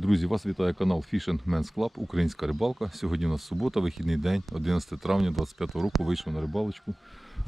Друзі, вас вітає канал Fishing Men's Club, Українська рибалка. Сьогодні у нас субота, вихідний день, 11 травня 25 року. Вийшов на рибалочку.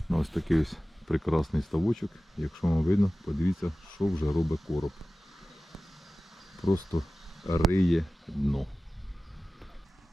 На ось такий ось прекрасний ставочок. Якщо вам видно, подивіться, що вже робить короб. Просто риє дно.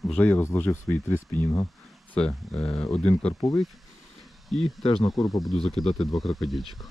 Вже я розложив свої три спінінга. Це е, один карповик і теж на коропа буду закидати два крокодильчика.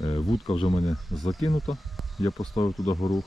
Е, вудка вже в мене закинута, я поставив туди горох.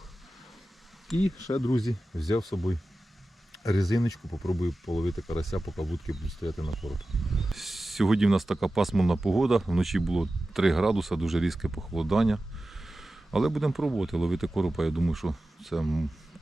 І ще, друзі, взяв з собою резиночку, попробую половити карася, поки вудки будуть стояти на короб. Сьогодні в нас така пасмурна погода, вночі було 3 градуси, дуже різке похолодання. Але будемо пробувати ловити коропа. Я думаю, що це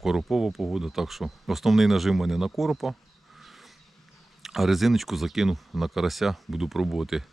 коропова погода, так що основний нажим у мене на коропа. А резиночку закину на карася, буду пробувати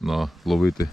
на, ловити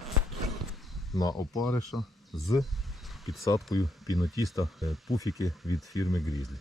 на опариша з підсадкою пінотіста е, пуфіки від фірми Грізлі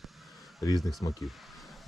різних смаків.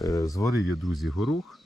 Е, Зварив я, друзі, горох.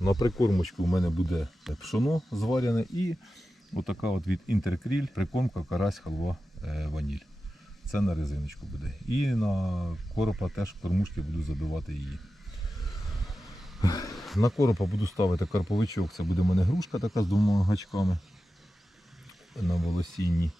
На прикормочку у мене буде пшоно зварене і отака от від інтеркріль прикормка карась, халва, е, ваніль. Це на резиночку буде. І на коропа теж кормушки буду забивати її. На коропа буду ставити карповичок. Це буде в мене грушка така з двома гачками на волосінні.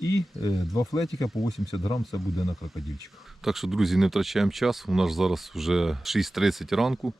І е, два флетика по 80 грам це буде на крокодильчиках. Так що, друзі, не втрачаємо час. У нас зараз вже 6.30 ранку.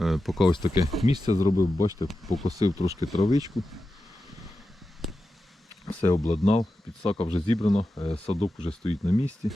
Е, поки ось таке місце зробив, бачите, покосив трошки травичку. Все обладнав, підсака вже зібрано, е, садок вже стоїть на місці.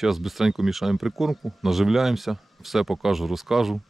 Зараз швидко мішаємо прикормку, наживляємося, все покажу, розкажу.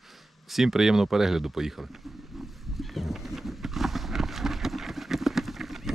Всім приємного перегляду, поїхали.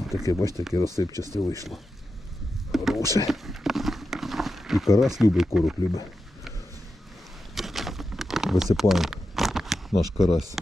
Таке, бачите, таке розсипчасте вийшло. Хороше. І карась любить, короб любить. Висипаємо наш карась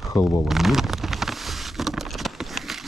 халва ваніль.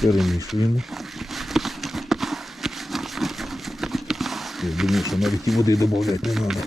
Перемішуємо. Я думаю, що навіть і води додати не треба.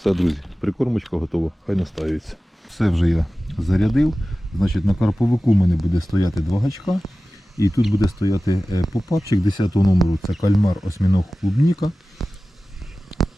Все, друзі, прикормочка готова, хай настаюється. Все вже я зарядив. Значить, на карповику у мене буде стояти два гачка. І тут буде стояти е, попапчик 10 номеру, це кальмар осьміног клубніка.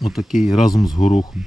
Отакий разом з горохом.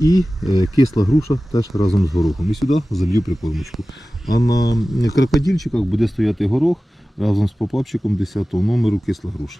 І е, кисла груша теж разом з горохом. І сюди заб'ю прикормочку. А на крокодильчиках буде стояти горох разом з попапчиком 10 номеру кисла груша.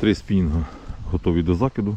Три спінінга готові до закиду.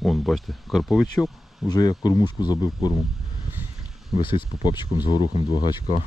Вон, бачите, карповичок. Вже я кормушку забив кормом. Висить з попапчиком з горохом два гачка.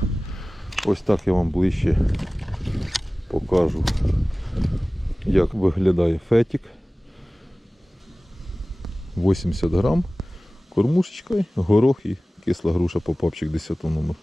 Ось так я вам ближче покажу, як виглядає фетик. 80 грам, кормушечка, горох і кисла груша попапчик 10 номер.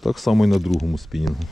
Так само і на другому спінінгу.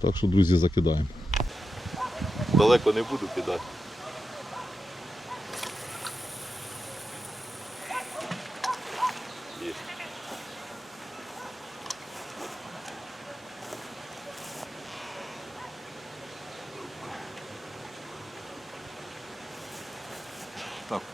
Так що, друзі, закидаємо. Далеко не буду кидати.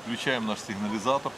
Так, включаємо наш сигналізатор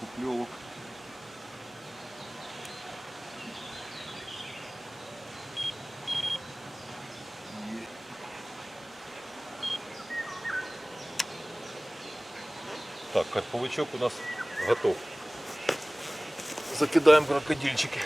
купльовок. Так, карповичок у нас готов. Закидаємо крокодильчики.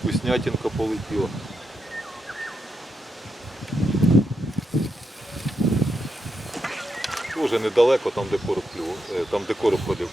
Вкуснятинка полетіла. Дуже недалеко, там де короб е, там де короб ходив.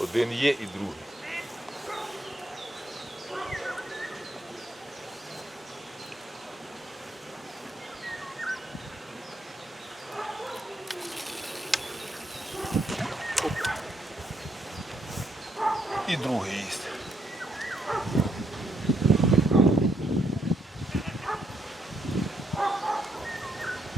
Один є і другий. другий їсти.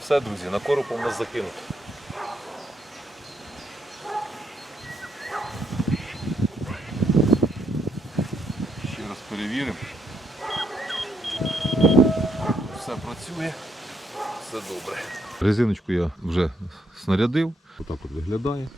Все, друзі, на короб у нас закинуто. Резиночку я вже снарядив. Отак от виглядає.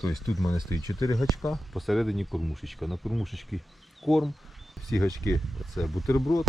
Тобто тут в мене стоїть 4 гачка, посередині кормушечка. На кормушечці корм, всі гачки це бутерброд,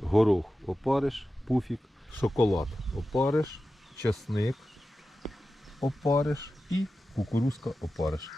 горох опариш, пуфік, шоколад опариш, часник опариш і кукурузка опариш.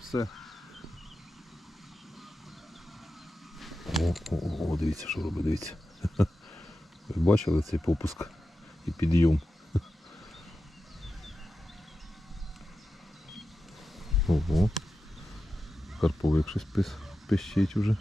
Все. О, о, о, дивіться, що робить, дивіться. Ви бачили цей попуск і підйом. Ого. Карповик щось пис, пищить уже.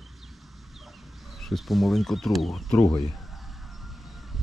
Щось помаленьку трогає.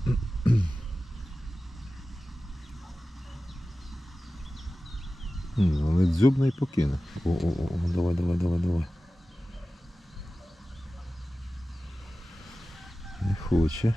Але дзьобне і покине. О, о, о, о, давай, давай, давай, давай. Не хоче.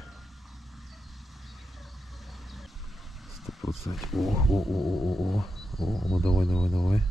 Сто процентів. О, о, о, о, о, о, о, о, давай, давай, давай.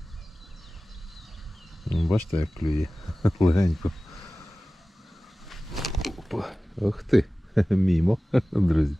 Ну, Бачите, як клює легенько. Опа. Ох ти, мімо, друзі.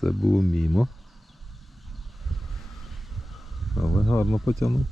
Це було мімо. Але гарно потягнув.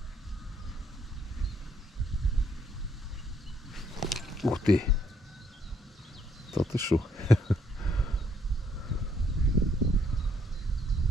Ух ти. Та ти що?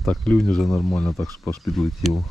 Так клюнь вже нормально, так що аж підлетіло.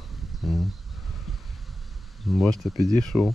Бачите, підійшов.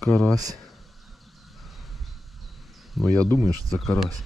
Карась. Ну я думаю, що це карась.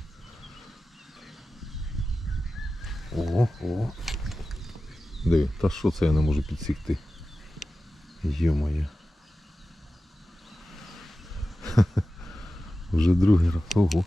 О, о. Диви, та що це я не можу підсікти? Йо-моє. Вже другий раз. Ого.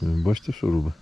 Бачите, що робить?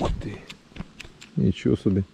Ух ти. Нічого собі.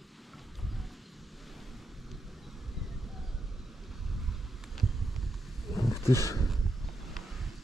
Ти ж.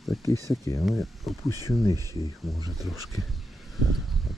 Такий сякий. Ну я опущу нижче їх може трошки.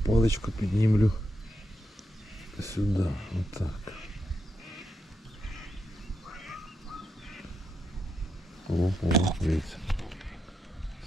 Паличку піднімлю сюди. Отак. О, о, дивіться.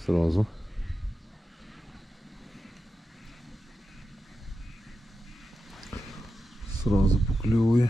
Сразу. Сразу поклює.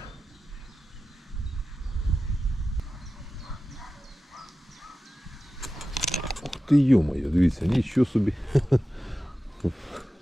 Ух ти йомоє, дивіться, нічого собі.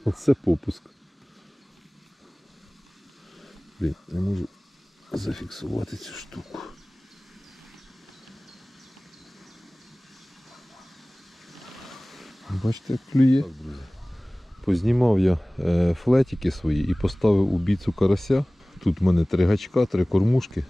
Оце попуск. Блін, не можу зафіксувати цю штуку. Бачите, як клює. Так. Познімав я е, флетики свої і поставив у біцу карася. Тут в мене три гачка, три кормушки.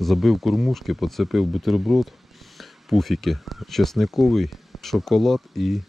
Забив кормушки, поцепив бутерброд, пуфіки, чесниковий, шоколад і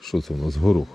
що це у нас? Горох.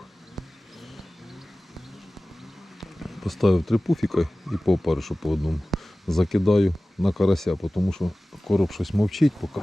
Поставив три пуфіка і по опаришу по одному. Закидаю на карася, тому що короб щось мовчить, поки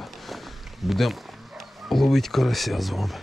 будемо ловити карася з вами.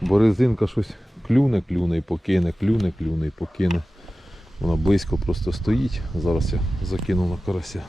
Бо резинка щось клюне, клюне і покине, клюне, клюне і покине. Вона близько просто стоїть. Зараз я закину на карася.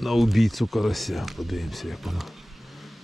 На убійцю карася. Подивимося, як вона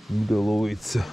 буде ловитися.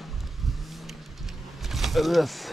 Раз.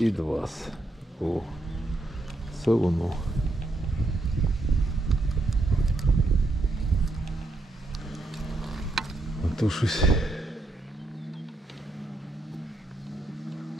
І два. О, це воно. А то щось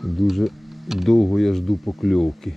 дуже довго я жду покльовки.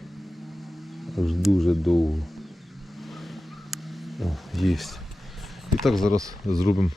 Аж дуже довго. О, єсть. І так зараз зробимо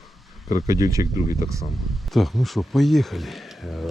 крокодильчик другий так само. Так, ну що, поїхали.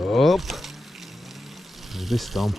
Оп! Десь там.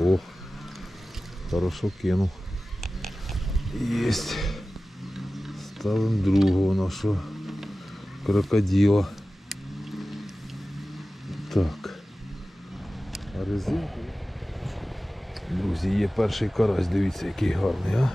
О! Хорошо кинув. Єсть. Ставимо другого нашого крокодила. Так. А резинку. Друзі, є перший карась, дивіться, який гарний, а.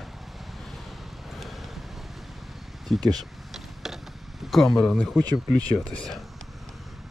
Тільки ж камера не хоче включатися.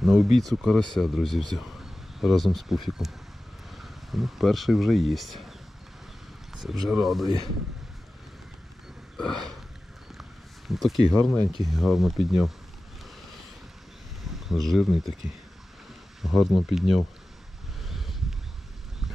На убійцю карася, друзі, взяв. Разом з пуфіком. Ну, перший вже є. Це вже радує. Ну, такий гарненький, гарно підняв. Жирний такий. Гарно підняв.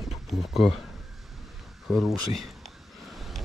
Поплавка хороший.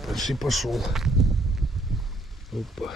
Перший пошел. Опа.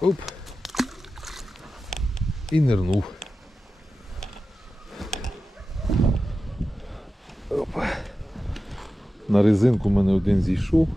Оп. І нирнув. Опа. На резинку в мене один зійшов.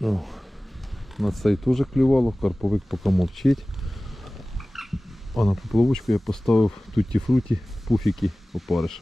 Ну, на цей теж клювало, карповик поки мовчить. А на поплавочку я поставив тутті фруті, пуфіки, опариш,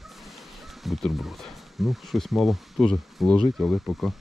бутерброд. Ну, щось мало теж ложить, але поки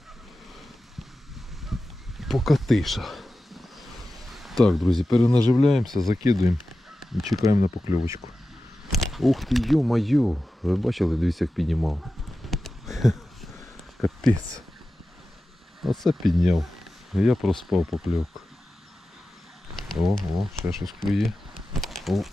поки тиша. Так, друзі, перенаживляємося, закидуємо і чекаємо на покльовочку. Ух ти, йо-майо! Ви бачили, дивіться, як піднімав. Капець. Оце підняв. Я проспав покльовку. О, о, ще щось клює. О,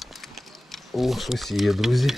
о, щось є, друзі.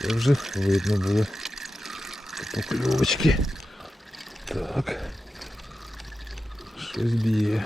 Це вже видно було. Покльовочки. Так. Щось б'є.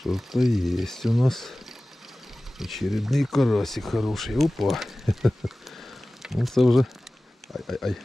Что-то есть у нас. Очередний карасик хороший. Опа. Ну це вже. Ай-ай-ай.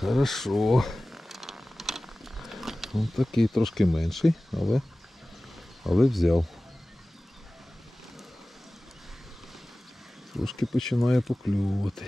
Хорошо. Ну, такий трошки менший, але, але взяв. Трошки починає поклювати.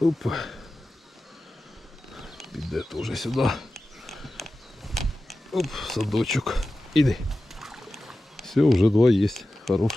Опа. Піде теж сюди. Оп, садочок. Іди. Все, вже два є. Хорош.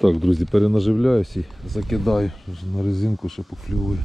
Так, друзі, перенаживляюсь і закидаю Вже на резинку, ще поклювує.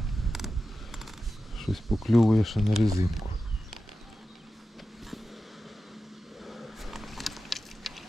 Щось поклювує ще на резинку.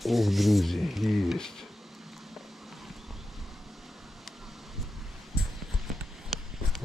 Ох, друзі, єсть.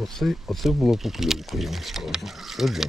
Оце, оце була поклювка, я вам скажу. Це да.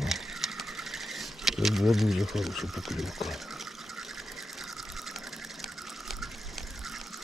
Це була дуже хороша поклювка.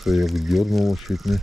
Це як дернуло, чуть не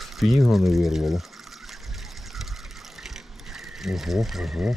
спінінга не вирвало. Ого, ого.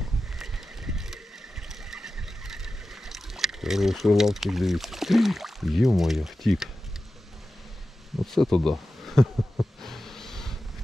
Хороший лапчик, дивіться. Ё-моє, втік. Оце то да.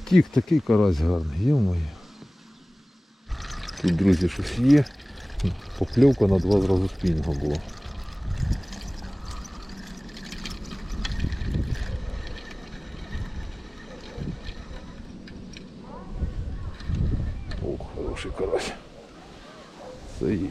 Втік такий карась гарний, ё-моє. Тут, друзі, щось є. Покльовка на два зразу спінінга була. Ох, хороший карась. Це є.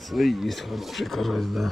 Це є хороший карась, да.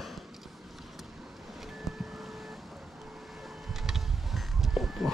Опа.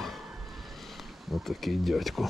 Вот такий дядько.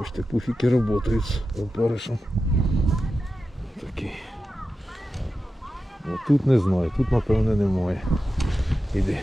Ось так пуфіки працюють з опаришем. Такий. Ну, тут не знаю, тут напевне немає. Іди.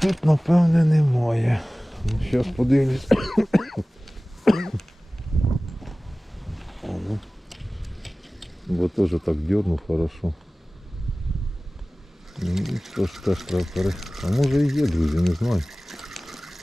А тут напевне немає. Ну, зараз подивлюсь. О, ну. Бо теж так дернув хорошо. Ну, що ж теж треба пере... А може і є, друзі, не знаю.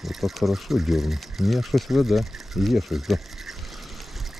Отак хорошо дернув. Ні, щось веде. Є щось, так. Да.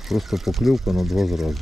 Просто покльовка на два зрази.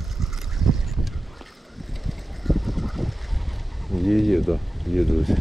Є, є, так, да. є, друзі.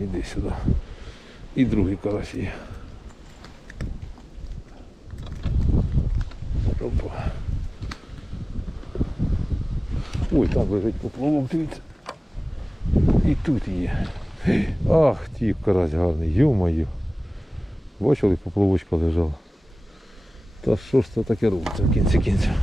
Іди сюди. І другий карась. Опа. Ой, там лежить поплавок, дивіться. І тут є. Ах, ті карась гарний, ё-моє. Бачили, поплавочка лежала. Та що ж це таке робиться в кінці кінця?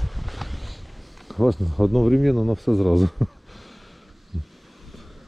Важно, одновременно на все зразу.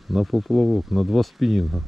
На поплавок, на два спінінга.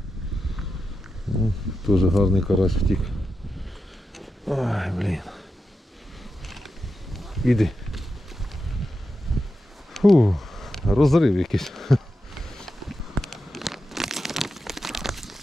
Ну, теж гарний карась втік. Ай, блін. Іди. Фу, розрив якийсь.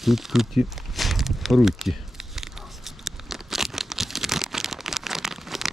Тут туті фруті.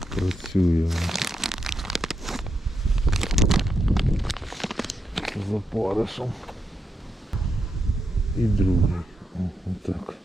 Працює. За паришем. І другий. О, отак.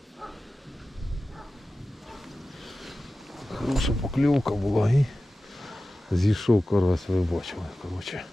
Хороша покльовка була і зійшов карась, ви бачили, коротше.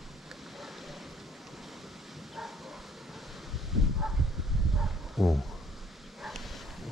О.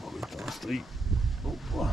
Ой, там стоїть. Опа.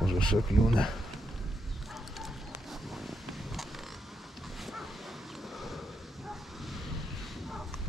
Може ще клюне.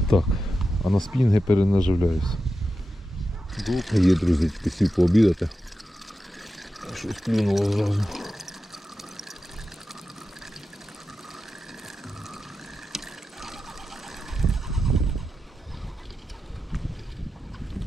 Так, а на спінги перенаживляюсь. Є, друзі, тільки сів пообідати. Щось клюнуло зразу.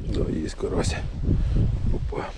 Да, є карась. Опа.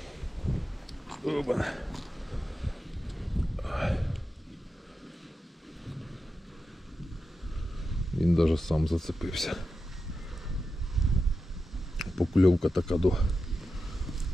Опа. Він даже сам зацепився. Покльовка така до,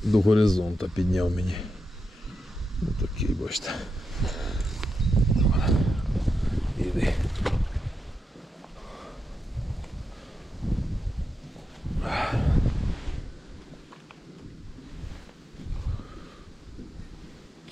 до горизонта підняв мені. Ну такий, бачите. Іди.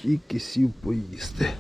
Тільки сів поїсти.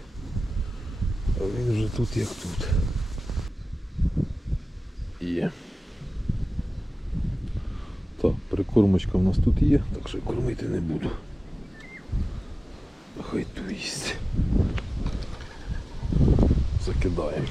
А він вже тут як тут. Є. Так, прикормочка в нас тут є, так що кормити не буду. Хай ту їсть. Закидаємо.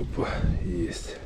Опа, есть.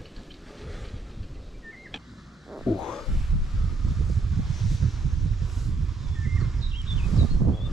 Ух.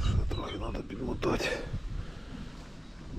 Ще трохи треба підмотати.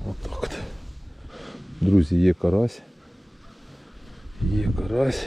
Отак от. Друзі, є карась. Є карась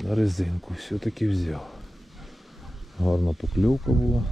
на резинку. Все-таки взяв. Гарна покльовка була.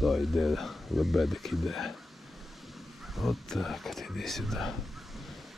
Да, йде, лебедик йде. От так от іди сюди.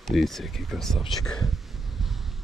Дивіться, який красавчик.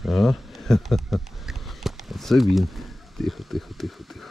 А? Оце він. Тихо, тихо, тихо, тихо.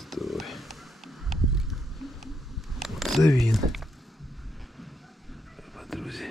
Стой. Це він. Опа, друзі.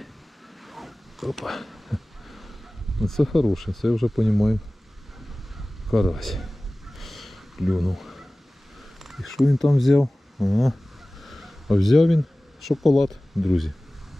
Опа. Ну це хороше, це вже розумію. Карась. Клюнув. І що він там взяв? Ага. А взяв він шоколад, друзі.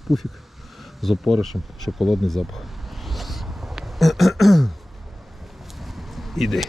Пуфік з опаришем, шоколадний запах. Іди.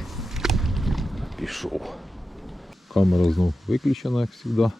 Пішов. Камера знов виключена, як завжди.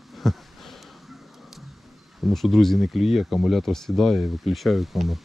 Тому що, друзі, не клює, акумулятор сідає і виключаю камеру.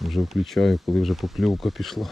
Вже включаю, коли вже покльовка пішла.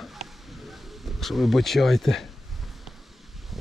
Так що вибачайте.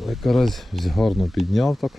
Але карась гарно підняв так.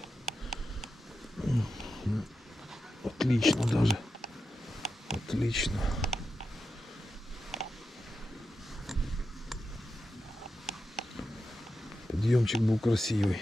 Отлично даже. Отлично. Підйомчик був красивий.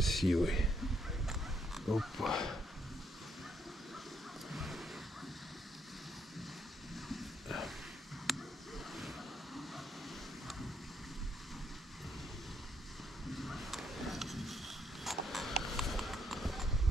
був красивий. Опа.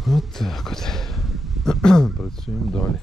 От так от. Працюємо далі.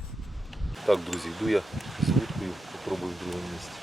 Так, друзі, йду я з вудкою, попробую в другому місці.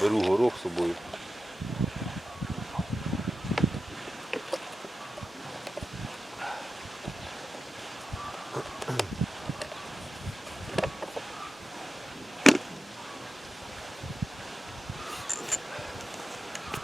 Беру горох з собою.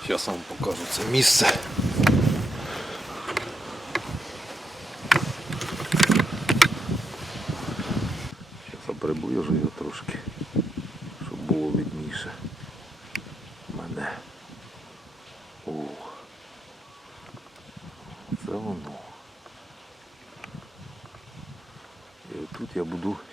Зараз вам покажу це місце. Зараз приближу його трошки.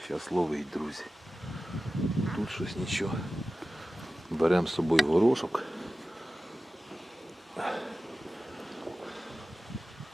Зараз ловить, друзі. Тут щось нічого. Беремо з собою горошок.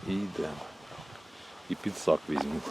І йдемо. І підсак візьму.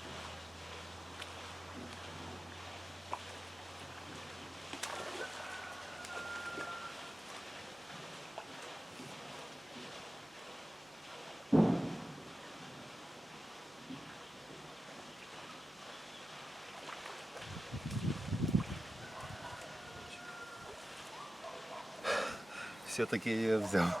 Все-таки я взяв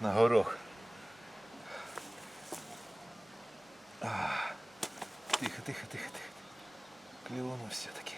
на горох. Тихо, тихо, тихо, тихо. Клюнув все-таки.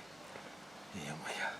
Є моя.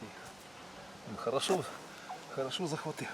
Тихо. Ну, хорошо, хорошо захватив.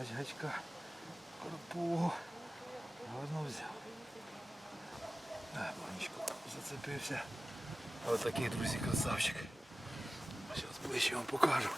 Ось гачка. Корпу. Гарно взяв. А, зацепився. Ось такий, друзі, красавчик. Зараз ближче вам покажу.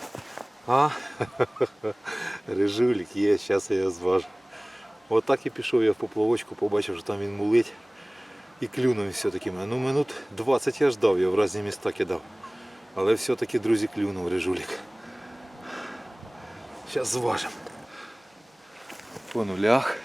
А? Рижулік є, зараз я його зважу. От так і пішов я в поплавочку, побачив, що там він мулить. І клюнув все-таки. Ну минут 20 я ждав, я в різні міста кидав. Але все-таки, друзі, клюнув рижулік. Зараз зважимо. По нулях.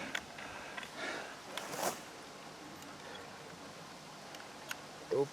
Оп.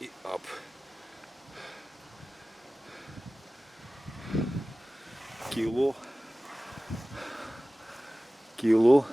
І ап. Кіло. Кіло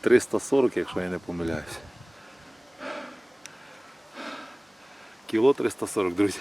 340, якщо я не помиляюсь. Кіло 340, друзі.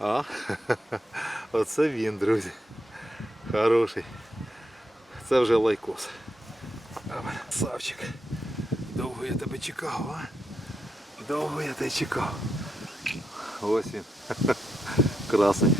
А? Оце він, друзі. Хороший. Це вже лайкос. Савчик. Довго я тебе чекав, а? Довго я тебе чекав. Ось він. Красень.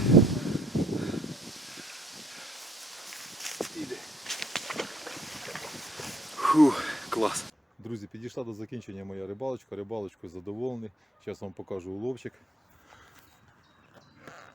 Іде. Фу, клас. Друзі, підійшла до закінчення моя рибалочка. Рибалочкою задоволений. Зараз вам покажу уловчик.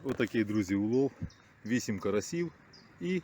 Отакий, друзі, улов. 8 карасів і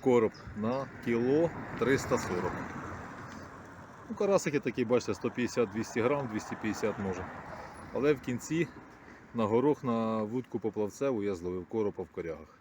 короб на кіло 340. Ну, карасики такі, бачите, 150-200 грам, 250 може. Але в кінці на горох на вудку поплавцеву я зловив коропа в корягах.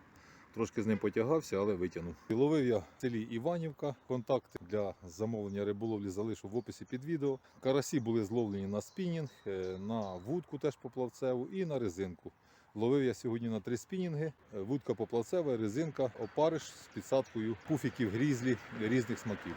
Трошки з ним потягався, але витягнув. Ловив я в селі Іванівка. Контакти для замовлення риболовлі залишу в описі під відео. Карасі були зловлені на спінінг, е, на вудку теж поплавцеву і на резинку. Ловив я сьогодні на три спінінги. Е, Вудка поплавцева, резинка, опариш з підсадкою пуфіків грізлі різних смаків.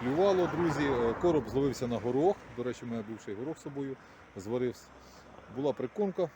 Клювало, друзі, е, короб зловився на горох. До речі, у мене бувший горох з собою зварився. Була прикормка,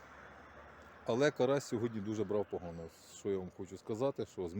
але карась сьогодні дуже брав погано. Що я вам хочу сказати, що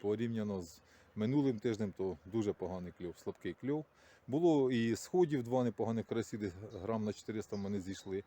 порівняно з минулим тижнем, то дуже поганий кльов, слабкий кльов. Було і сходів два непоганих карасі, десь грам на 400 в мене зійшли.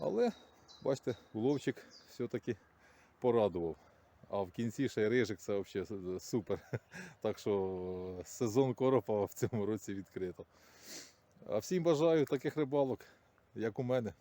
Але, бачите, уловчик все-таки порадував. А в кінці ще рижик це взагалі супер. Так що сезон коропа в цьому році відкрито. А всім бажаю таких рибалок, як у мене.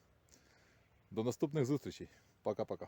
До наступних зустрічей. Пока-пока.